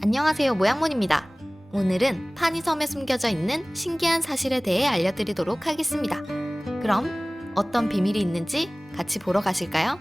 안녕하세요 모양몬입니다. 오늘은 파니섬에 숨겨져 있는 신기한 사실에 대해 알려드리도록 하겠습니다. 그럼 어떤 비밀이 있는지 같이 보러 가실까요?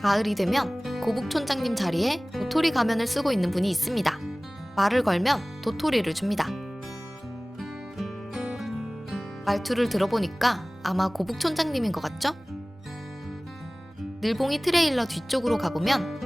가을이 되면 고북촌장님 자리에 도토리 가면을 쓰고 있는 분이 있습니다. 말을 걸면 도토리를 줍니다. 말투를 들어보니까 아마 고북촌장님인 것 같죠? 늘봉이 트레일러 뒤쪽으로 가보면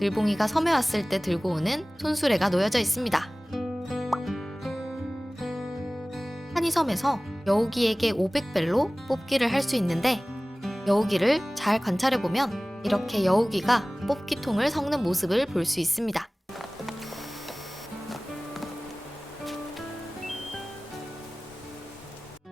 늘봉이가 섬에 왔을 때 들고 오는 손수레가 놓여져 있습니다. 한이섬에서 여우기에게 500벨로 뽑기를 할 수 있는데 여우기를 잘 관찰해보면 이렇게 여우기가 뽑기통을 섞는 모습을 볼 수 있습니다.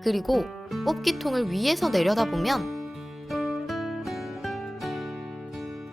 그리고 뽑기통을 위에서 내려다보면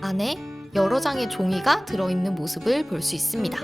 안에 여러 장의 종이가 들어있는 모습을 볼 수 있습니다.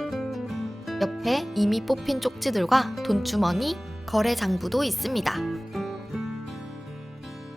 옆에 이미 뽑힌 쪽지들과 돈주머니, 거래 장부도 있습니다.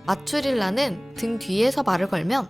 마추릴라는 등 뒤에서 말을 걸면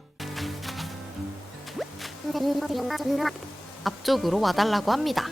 앞쪽으로 와달라고 합니다.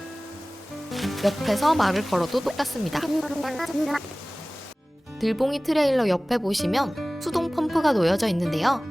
옆에서 말을 걸어도 똑같습니다. 들봉이 트레일러 옆에 보시면 수동 펌프가 놓여져 있는데요.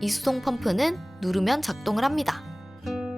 이 수동 펌프는 누르면 작동을 합니다.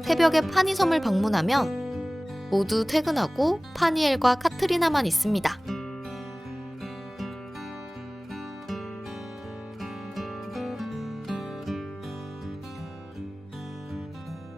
새벽에 파니섬을 방문하면 모두 퇴근하고 파니엘과 카트리나만 있습니다.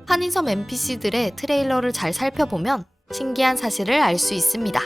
파니섬 NPC들의 트레일러를 잘 살펴보면 신기한 사실을 알 수 있습니다.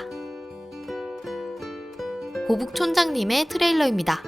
고북 촌장님의 트레일러입니다.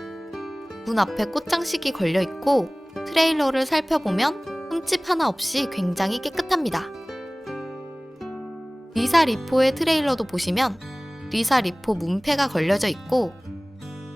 문 앞에 꽃장식이 걸려 있고 트레일러를 살펴보면 흠집 하나 없이 굉장히 깨끗합니다. 리사 리포의 트레일러도 보시면 리사 리포 문패가 걸려져 있고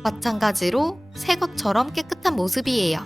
마찬가지로 새 것처럼 깨끗한 모습이에요.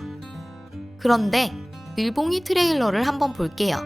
그런데 늘봉이 트레일러를 한번 볼게요.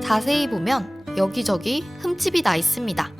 자세히 보면 여기저기 흠집이 나 있습니다.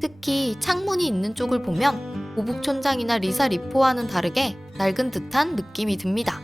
특히 창문이 있는 쪽을 보면 오북촌장이나 리사 리포와는 다르게 낡은 듯한 느낌이 듭니다.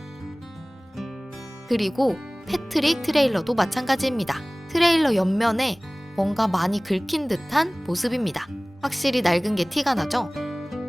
그리고 패트릭 트레일러도 마찬가지입니다. 트레일러 옆면에 뭔가 많이 긁힌 듯한 모습입니다. 확실히 낡은 게 티가 나죠?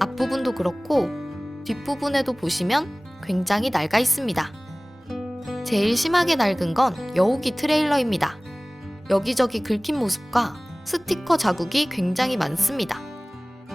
앞부분도 그렇고 뒷부분에도 보시면 굉장히 낡아 있습니다. 제일 심하게 낡은 건 여우기 트레일러입니다. 여기저기 긁힌 모습과 스티커 자국이 굉장히 많습니다.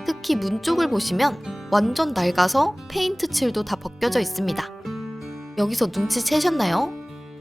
특히 문 쪽을 보시면 완전 낡아서 페인트 칠도 다 벗겨져 있습니다. 여기서 눈치채셨나요?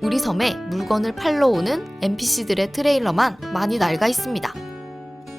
우리 섬에 물건을 팔러 오는 NPC들의 트레일러만 많이 낡아 있습니다.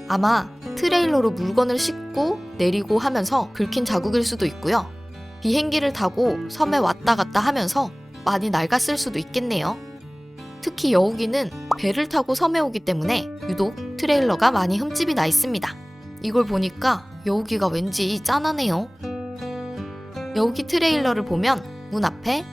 아마 트레일러로 물건을 싣고 내리고 하면서 긁힌 자국일 수도 있고요. 비행기를 타고 섬에 왔다 갔다 하면서 많이 낡았을 수도 있겠네요. 특히 여우기는 배를 타고 섬에 오기 때문에 유독 트레일러가 많이 흠집이 나 있습니다. 이걸 보니까 여우기가 왠지 짠하네요. 여우기 트레일러를 보면 문 앞에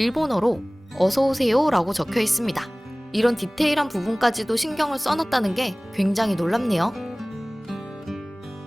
일본어로 어서오세요 라고 적혀 있습니다. 이런 디테일한 부분까지도 신경을 써놨다는 게 굉장히 놀랍네요.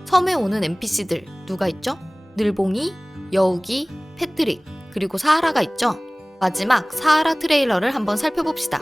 섬에 오는 NPC들 누가 있죠? 늘봉이, 여우기, 패트릭, 그리고 사하라가 있죠? 마지막 사하라 트레일러를 한번 살펴봅시다.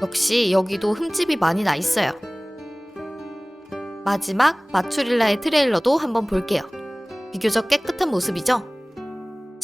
역시 여기도 흠집이 많이 나 있어요. 마지막 마추릴라의 트레일러도 한번 볼게요. 비교적 깨끗한 모습이죠?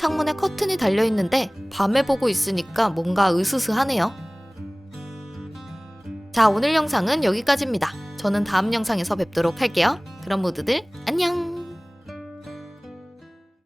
창문에 커튼이 달려 있는데 밤에 보고 있으니까 뭔가 으스스하네요. 자, 오늘 영상은 여기까지입니다. 저는 다음 영상에서 뵙도록 할게요. 그럼 모두들 안녕!